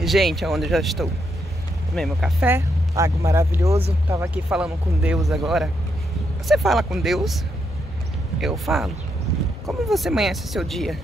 Gente, aonde eu já estou? Tomei meu café, lago maravilhoso. Tava aqui falando com Deus agora. Você fala com Deus? Eu falo. Como você amanhece seu dia?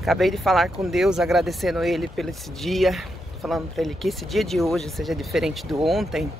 Acabei de falar com Deus, agradecendo Ele pelo esse dia, falando para Ele que esse dia de hoje seja diferente do ontem,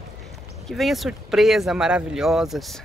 que venha surpresas maravilhosas,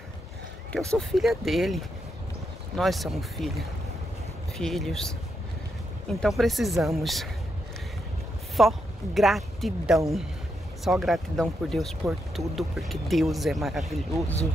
que eu sou filha dele. Nós somos filha, filhos. Então precisamos só gratidão. Só gratidão por Deus por tudo, porque Deus é maravilhoso.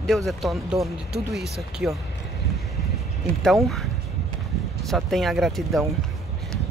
Deus é dono de tudo isso aqui, ó. Então, só tenha gratidão.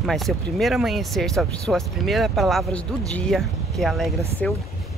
Mas seu primeiro amanhecer, suas primeiras palavras do dia, que alegra seu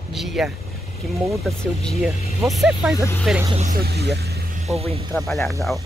dia, que muda seu dia. Você faz a diferença no seu dia. O povo indo trabalhar já, ó.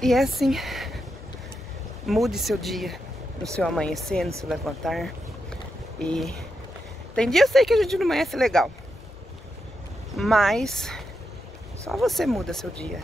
E é assim, mude seu dia, no seu amanhecer, no seu levantar. E tem dia eu sei que a gente não amanhece legal. Mas só você muda seu dia.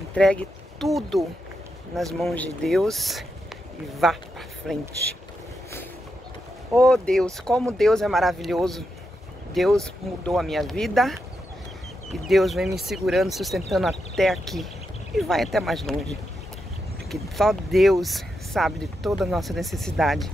Entregue tudo nas mãos de Deus e vá para frente. Oh Deus, como Deus é maravilhoso. Deus mudou a minha vida e Deus vem me segurando, sustentando até aqui e vai até mais longe. Porque só Deus sabe de toda a nossa necessidade.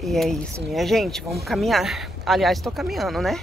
E é isso, minha gente. Vamos caminhar. Aliás, estou caminhando, né?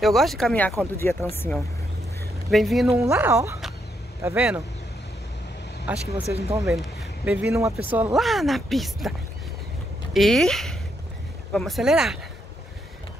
Eu gosto de caminhar quando o dia tá assim, ó. Vem vindo um lá, ó. Tá vendo? Acho que vocês não estão vendo. Vem vindo uma pessoa lá na pista. E vamos acelerar.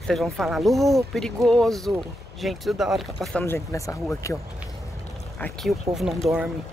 Vocês vão falar, Lu, perigoso. Gente, toda hora tá passando gente nessa rua aqui, ó. Aqui o povo não dorme.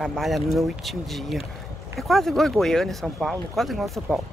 Trabalha noite e dia. É quase igual Goiânia, São Paulo, quase igual São Paulo.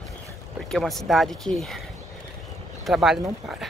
Porque é uma cidade que o trabalho não para.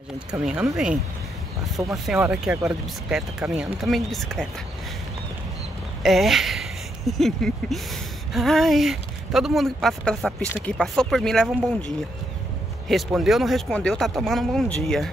A gente caminhando vem. Passou uma senhora aqui agora de bicicleta, caminhando também de bicicleta. É. Ai, todo mundo que passa pela essa pista aqui, passou por mim, leva um bom dia. Respondeu, não respondeu, tá tomando um bom dia.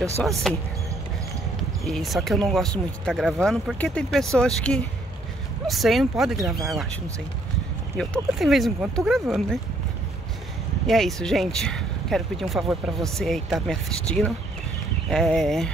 Eu sou assim. E só que eu não gosto muito de estar tá gravando, porque tem pessoas que não sei, não pode gravar, eu acho, não sei. E eu tô, tem vez em quando, tô gravando, né? E é isso, gente. Quero pedir um favor pra você aí que tá me assistindo. É...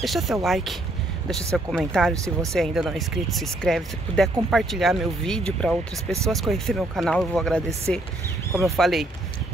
Deixa seu like, deixa seu comentário. Se você ainda não é inscrito, se inscreve. Se puder compartilhar meu vídeo para outras pessoas conhecer meu canal, eu vou agradecer. Como eu falei,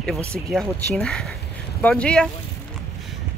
eu vou seguir a rotina. Bom dia!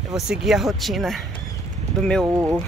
Eu vou seguir a rotina do meu.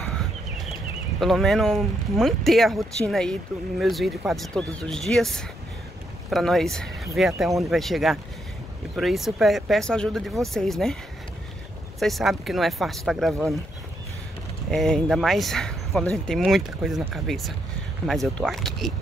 Pelo menos manter a rotina aí dos meus vídeos quase todos os dias. para nós ver até onde vai chegar. E por isso peço a ajuda de vocês, né? Vocês sabem que não é fácil estar gravando. É, ainda mais quando a gente tem muita coisa na cabeça. Mas eu tô aqui.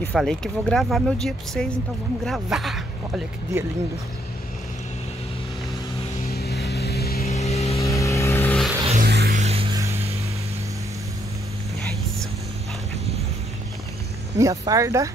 E falei que vou gravar meu dia pra vocês, então vamos gravar. Olha que dia lindo. Minha farda.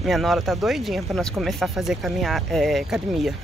Minha nora tá doidinha pra nós começar a fazer caminhar, é, academia.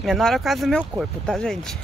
Minha nora casa meu corpo, tá, gente?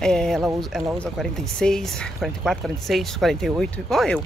É, ela, usa, ela usa 46, 44, 46, 48, igual eu.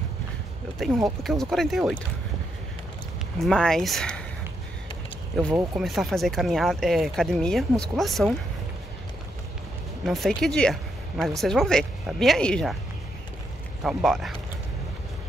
Eu tenho roupa que eu uso 48. Mas eu vou começar a fazer caminhada, é, academia, musculação. Não sei que dia, mas vocês vão ver. Tá bem aí já. Então bora.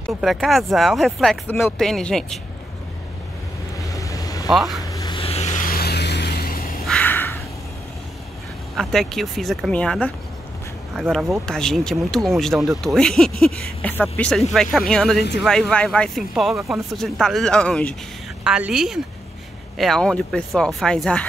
Vou pra casa, olha o reflexo do meu tênis, gente. Ó. Até aqui eu fiz a caminhada. Agora voltar, gente, é muito longe de onde eu tô. Essa pista a gente vai caminhando, a gente vai, vai, vai, se empolga quando a gente tá longe. Ali é onde o pessoal faz a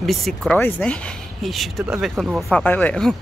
bicicross, né? Ixi, toda vez quando eu vou falar eu erro.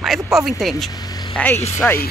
Mas o povo entende. É isso aí.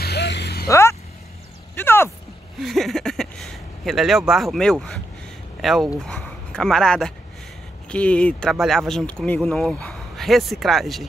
Oh! De novo! Ele ali é o barro meu. É o camarada que trabalhava junto comigo no reciclagem.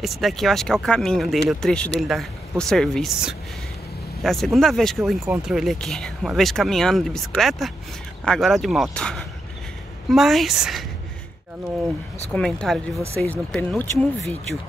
Esse daqui eu acho que é o caminho dele, o trecho dele da, pro serviço. É a segunda vez que eu encontro ele aqui. Uma vez caminhando de bicicleta, agora de moto. Mas, nos comentários de vocês no penúltimo vídeo,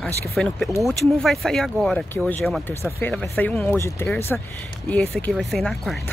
Acho que foi no. O último vai sair agora, que hoje é uma terça-feira. Vai sair um hoje, terça. E esse aqui vai sair na quarta.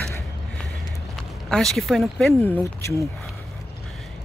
Acho que foi no penúltimo.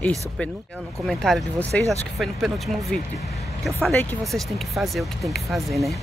Isso, penúltimo. No comentário de vocês, acho que foi no penúltimo vídeo. Que eu falei que vocês têm que fazer o que tem que fazer, né?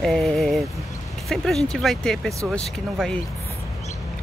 É, sempre a gente vai ter pessoas que não vai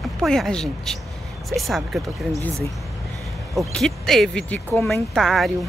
apoiar a gente. Vocês sabem o que eu tô querendo dizer. O que teve de comentário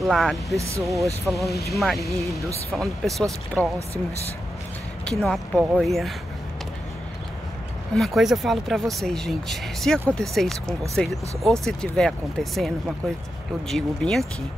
lá de pessoas falando de maridos, falando de pessoas próximas que não apoia. Uma coisa eu falo para vocês, gente. Se acontecer isso com vocês, ou se tiver acontecendo, uma coisa eu digo bem aqui.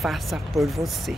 Faça por você.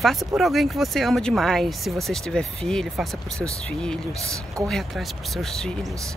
Faça por alguém que você ama demais. Se você tiver filho, faça por seus filhos. Corre atrás por seus filhos.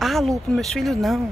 Ah, Lu, meus filhos não.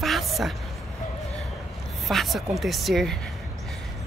Faça. Faça acontecer.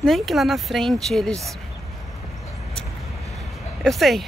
Nem que lá na frente eles. Eu sei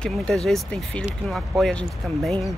que muitas vezes tem filho que não apoia a gente também.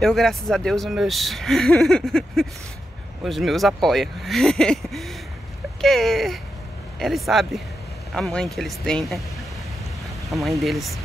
Eu, graças a Deus, os meus. os meus apoia. Porque eles sabem a mãe que eles têm, né? A mãe deles.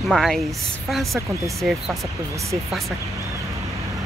Mas faça acontecer, faça por você, faça.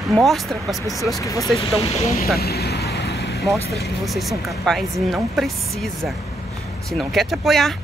Mostra para as pessoas que vocês dão conta. Mostra que vocês são capazes e não precisa. Se não quer te apoiar,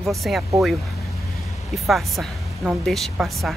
você em apoio e faça. Não deixe passar.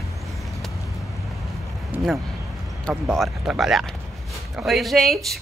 Não. Então bora trabalhar. Oi, gente.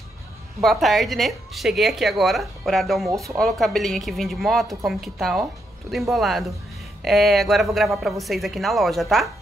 Boa tarde, né? Cheguei aqui agora, horário do almoço. Olha o cabelinho que vim de moto, como que tá, ó. Tudo embolado. É, agora eu vou gravar pra vocês aqui na loja, tá?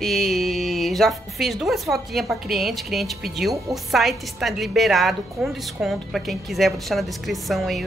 E já fiz duas fotinhas para cliente, cliente pediu. O site está liberado com desconto para quem quiser. Vou deixar na descrição aí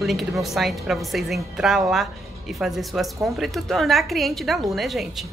o link do meu site para vocês entrar lá e fazer suas compras e tornar cliente da Lu, né, gente?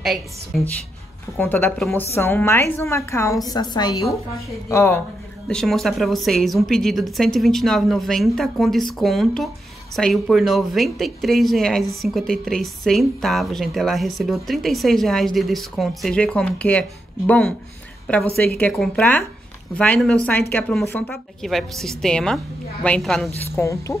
É isso. Gente, por conta da promoção, mais uma calça saiu. Ó, deixa eu mostrar pra vocês. Um pedido de R$129,90 com desconto. Saiu por R$ 93,53, gente. Ela recebeu R$ 36,00 de desconto. Vocês veem como que é bom pra você que quer comprar? Vai no meu site que a promoção tá... Aqui vai pro sistema, vai entrar no desconto.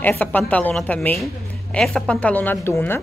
Essa pantalona também. Essa pantalona Duna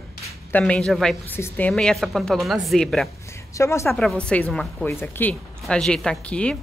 também já vai pro sistema e essa pantalona Zebra. Deixa eu mostrar pra vocês uma coisa aqui. A G tá aqui,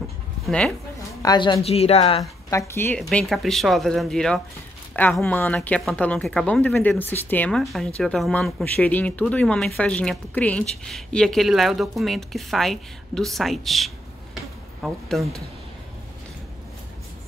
né? A Jandira tá aqui, bem caprichosa Jandira, ó. Arrumando aqui a pantalona que acabamos de vender no sistema. A gente já tá arrumando com cheirinho e tudo e uma mensaginha pro cliente. E aquele lá é o documento que sai do site. Olha o tanto.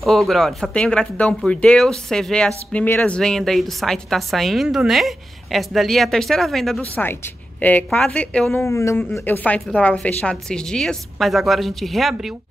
Ô, Glória, só tenho gratidão por Deus. Você vê as primeiras vendas aí do site tá saindo, né? Essa dali é a terceira venda do site. É, quase eu não, não. O site estava fechado esses dias, mas agora a gente reabriu.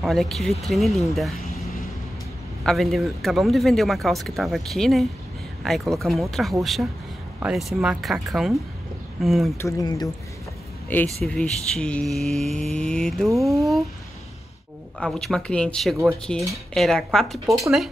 Olha que vitrine linda. Vender, acabamos de vender uma calça que tava aqui, né? Aí colocamos outra roxa. Olha esse macacão. Muito lindo. Esse vestido a última cliente chegou aqui, era quatro e pouco, né?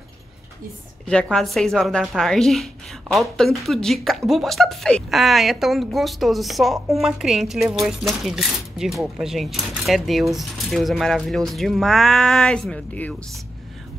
Isso. Já é quase seis horas da tarde. Olha o tanto de... Vou mostrar pra vocês. Ah, é tão gostoso. Só uma cliente levou esse daqui de, de roupa, gente. É Deus. Deus é maravilhoso demais, meu Deus.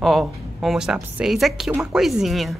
Ó, vou mostrar pra vocês aqui uma coisinha.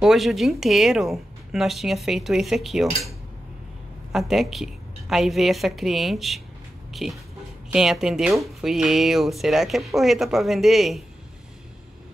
Hoje o dia inteiro nós tinha feito esse aqui, ó. Até aqui. Aí veio essa cliente aqui. Quem atendeu fui eu. Será que é porreta para vender?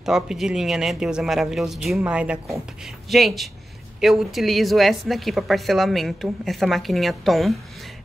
Top de linha, né? Deus é maravilhoso demais da conta. Gente, eu utilizo essa daqui para parcelamento, essa maquininha Tom.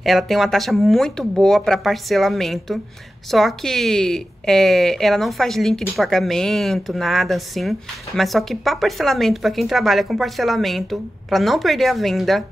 Ela tem uma taxa muito boa para parcelamento, só que é, ela não faz link de pagamento, nada assim. Mas só que para parcelamento, para quem trabalha com parcelamento, para não perder a venda,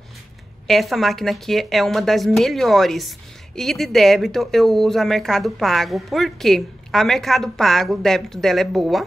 essa máquina aqui é uma das melhores. E de débito eu uso a Mercado Pago. Por quê? A Mercado Pago, o débito dela é boa,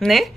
né?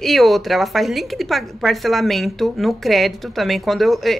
E outra, ela faz link de parcelamento no crédito também. Quando eu. É,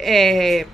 é,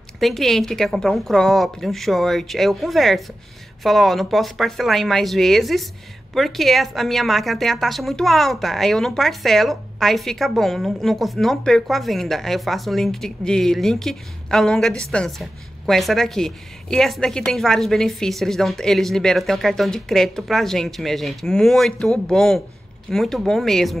tem cliente que quer comprar um crop, um short, aí eu converso. Falo, ó, não posso parcelar em mais vezes, porque a minha máquina tem a taxa muito alta. Aí eu não parcelo, aí fica bom, não, não, não perco a venda. Aí eu faço um link de, de link a longa distância com essa daqui. E essa daqui tem vários benefícios. Eles, dão, eles liberam até o cartão de crédito pra gente, minha gente. Muito bom. Muito bom mesmo.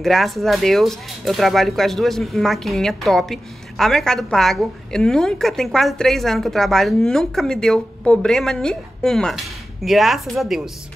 Graças a Deus, eu trabalho com as duas maquininhas top. A Mercado Pago, eu nunca, tem quase três anos que eu trabalho, nunca me deu problema nenhuma. Graças a Deus.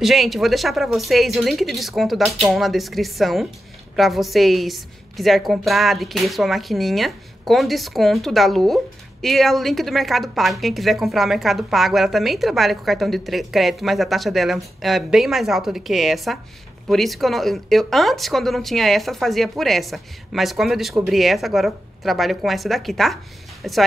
Gente, vou deixar para vocês o link de desconto da Tom na descrição, para vocês quiser comprar, adquirir sua maquininha com desconto da Lu. E é o link do Mercado Pago. Quem quiser comprar o Mercado Pago, ela também trabalha com cartão de crédito, mas a taxa dela é bem mais alta do que essa. Por isso que eu, não, eu antes, quando não tinha essa, fazia por essa. Mas como eu descobri essa, agora eu trabalho com essa daqui, tá? É só,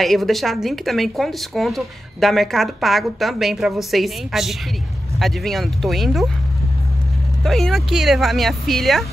eu vou deixar link também com desconto da Mercado Pago também para vocês Gente, adquirir. Adivinhando, tô indo? Tô indo aqui levar minha filha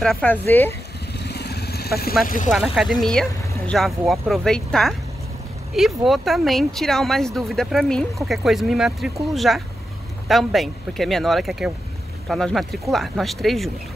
para fazer, para se matricular na academia. Já vou aproveitar e vou também tirar umas dúvidas para mim. Qualquer coisa me matriculo já também, porque minha nora quer que eu para nós matricular, nós três juntos,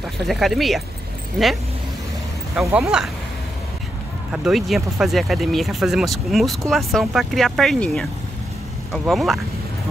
para fazer academia, né? Então vamos lá. Tá doidinha para fazer academia, quer fazer musculação para criar perninha. Então vamos lá.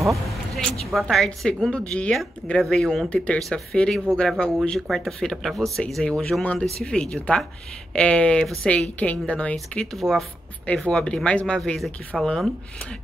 Ó. Gente, boa tarde, segundo dia. Gravei ontem, terça-feira, e vou gravar hoje, quarta-feira, pra vocês. Aí hoje eu mando esse vídeo, tá? É, você que ainda não é inscrito, vou, eu vou abrir mais uma vez aqui falando.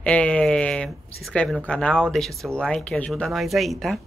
É, se inscreve no canal, deixa seu like, ajuda nós aí, tá?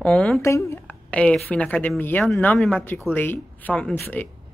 Ontem é, fui na academia, não me matriculei.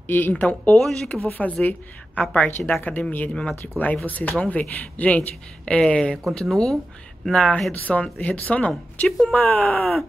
E, então, hoje que eu vou fazer a parte da academia de me matricular e vocês vão ver. Gente, é, continuo na redução, redução não, tipo uma,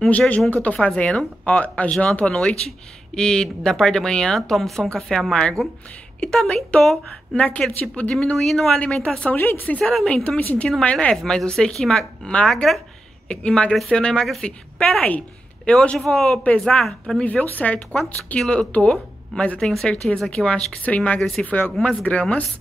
um jejum que eu tô fazendo, ó, a janto à noite e da parte da manhã tomo só um café amargo. E também tô naquele tipo, diminuindo a alimentação. Gente, sinceramente, tô me sentindo mais leve, mas eu sei que magra Emagreceu, não emagreci. Peraí, eu hoje vou pesar pra me ver o certo quantos quilos eu tô. Mas eu tenho certeza que eu acho que se eu emagreci foi algumas gramas.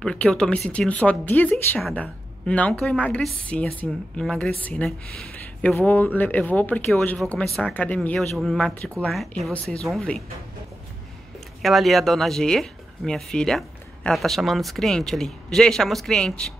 Porque eu tô me sentindo só desinchada. Não que eu emagreci, assim, emagreci, né? Eu vou, eu vou porque hoje eu vou começar a academia, hoje eu vou me matricular e vocês vão ver. Ela ali é a dona G, minha filha. Ela tá chamando os clientes ali. G, chama os clientes.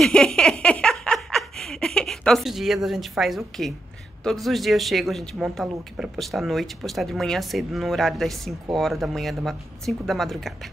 Todos os dias a gente faz o quê? Todos os dias eu chego, a gente monta look pra postar à noite, postar de manhã cedo, no horário das 5 horas da manhã, da 5 da madrugada.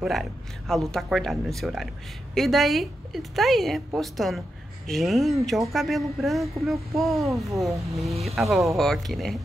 Horário. A Lu tá acordada nesse horário. E daí, tá aí, né? Postando. Gente, olha o cabelo branco, meu povo. Meu... A vovó aqui, né?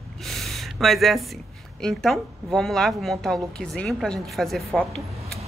Mas é assim. Então, vamos lá, vou montar o lookzinho pra gente fazer foto.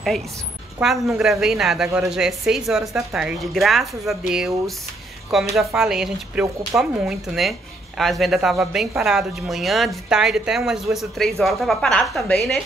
É isso. Quase não gravei nada, agora já é 6 horas da tarde. Graças a Deus, como eu já falei, a gente preocupa muito, né? As vendas tava bem parado de manhã, de tarde até umas duas ou três horas tava parado também, né?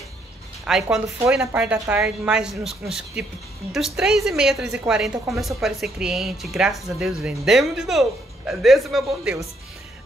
Aí quando foi na parte da tarde, mais nos, nos tipo, dos 3 e meia, 3 e 40 começou a aparecer cliente. Graças a Deus, vendemos de novo. Adeus, meu bom Deus.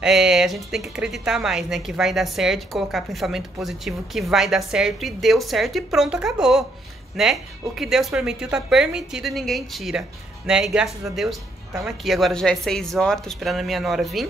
É, a gente tem que acreditar mais, né? Que vai dar certo, colocar pensamento positivo que vai dar certo e deu certo e pronto, acabou né? O que Deus permitiu tá permitido e ninguém tira, né? E graças a Deus estamos aqui. Agora já é 6 horas, tô esperando a minha nora vir.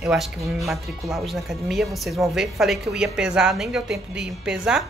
Eu acho que vou me matricular hoje na academia, vocês vão ver. Falei que eu ia pesar, nem deu tempo de pesar,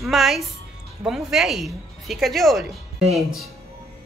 mas vamos ver aí. Fica de olho. Gente,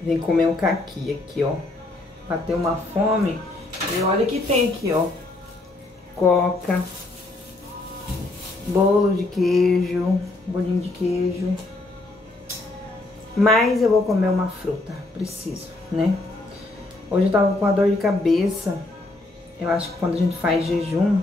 vem comer um caqui aqui, ó. Pra ter uma fome. E olha que tem aqui, ó. Coca, bolo de queijo, bolinho de queijo, mas eu vou comer uma fruta, preciso, né? Hoje eu tava com a dor de cabeça. Eu acho que quando a gente faz jejum,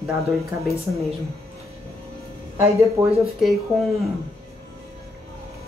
dá dor de cabeça mesmo. Aí depois eu fiquei com...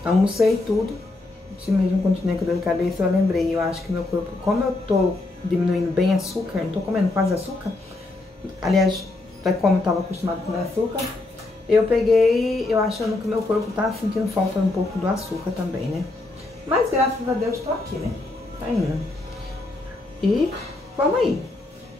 Almocei tudo. Se mesmo continuei com dor de cabeça, eu lembrei. Eu acho que meu corpo... Como eu tô diminuindo bem açúcar, não tô comendo quase açúcar. Aliás, como eu tava acostumado a comer açúcar eu peguei, eu achando que o meu corpo tá sentindo falta um pouco do açúcar também, né? Mas graças a Deus tô aqui, né? Tá indo. E vamos aí.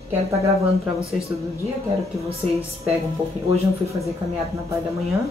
Quero estar tá gravando pra vocês todo dia, quero que vocês peguem um pouquinho. Hoje eu fui fazer caminhada na parte da manhã,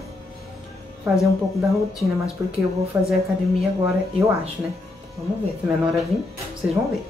fazer um pouco da rotina, mas porque eu vou fazer academia agora, eu acho, né? Vamos ver, se a minha hora vir, vocês vão ver.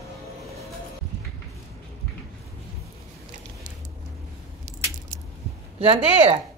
Jandeira!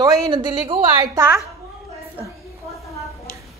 Tô indo, desliga o ar, tá?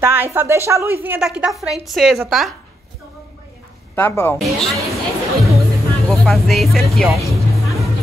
Tá, e só deixa a luzinha daqui da frente acesa, tá? Tá bom. Vou fazer esse aqui, ó.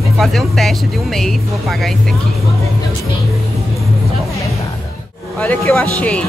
Vou fazer um teste de um mês, vou pagar esse aqui. Olha o que eu achei.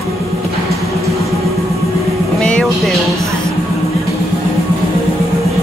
Meu Deus.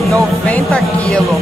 90 quilos.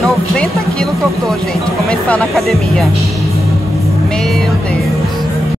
90 quilos que eu tô, gente, começando a academia.